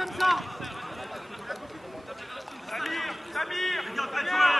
comme Samir Samir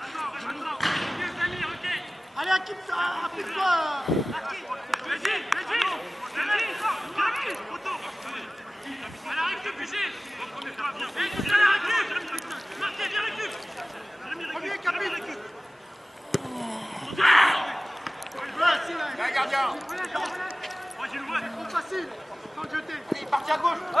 Il est parti à gauche. Oh,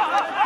好，好，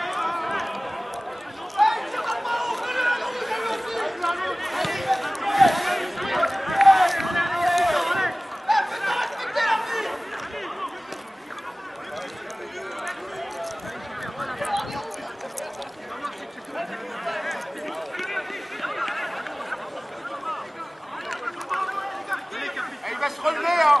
laisse relever, hein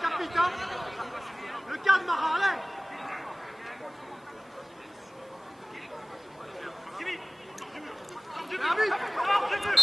Capitaine, le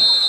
à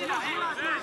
100!